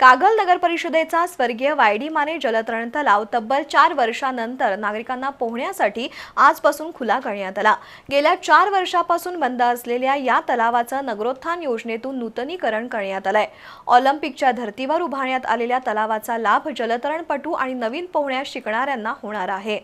कागल नगर परिषदेचा स्वर्गीय वायडीमाने माने जलतरण तलाव तब्बल चार वर्षानंतर नागरिकांना पोहण्यासाठी आजपासून खुला करण्यात आला. गेल्या चार वर्षापासून बंद असलेल्या या तलावाचं नगरोत्थान योजनेतून नूतनीकरण करण्यात आलंय. ऑलिम्पिकच्या धर्तीवर उभारण्यात आलेल्या तलावाचा लाभ जलतरणपटू आणि नवीन पोहण्यास शिकणाऱ्यांना होणार आहे.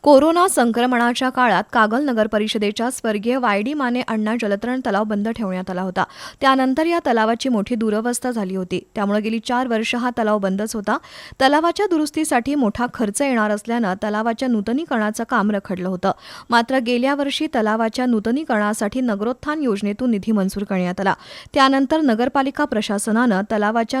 कोरोना संक्रमणाच्या काळात कागल नगर परिषदेच्या स्वर्गीय वाय डी माने अण्णा जलतरण तलाव बंद ठेवण्यात आला होता. त्यानंतर या तलावाची मोठी दुरवस्था झाली होती. त्यामुळे गेली चार वर्ष हा तलाव बंदच होता. तलावाच्या दुरुस्तीसाठी मोठा खर्च येणार असल्यानं तलावाच्या नूतनीकरणाचं काम रखडलं होतं. मात्र गेल्या वर्षी तलावाच्या नूतनीकरणासाठी नगरोत्थान योजनेतून निधी मंजूर करण्यात आला. त्यानंतर नगरपालिका प्रशासनानं तलावाच्या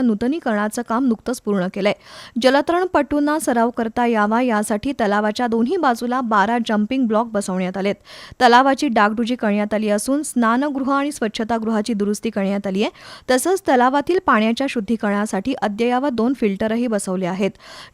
नूतनीकरणाचं काम नुकतंच पूर्ण केलंय. जलतरणपटूंना सराव करता यावा यासाठी तलावाच्या दोन्ही बाजूला बारा जम्पिंग ब्लॉक बसवण्यात आलेत. तलावाची डागडुजी करण्यात आली असून स्नानगृह आणि स्वच्छतागृहाची दुरुस्ती करण्यात आली आहे. तसंच तलावातील पाण्याच्या शुद्धीकरणासाठी अद्ययावत दोन फिल्टरही बसवले आहेत.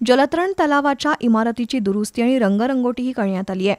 जलतरण तलावाच्या इमारतीची दुरुस्ती आणि रंगरंगोटीही करण्यात आली आहे.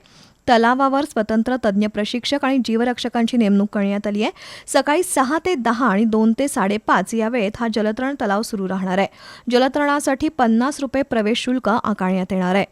तलावावर स्वतंत्र तज्ज्ञ प्रशिक्षक आणि जीवरक्षकांची नेमणूक करण्यात आली आहे. सकाळी सहा ते दहा आणि दोन ते साडेपाच या वेळेत हा जलतरण तलाव सुरू राहणार आहे. जलतरणासाठी पन्नास रुपये प्रवेश शुल्क आकारण्यात येणार आहे.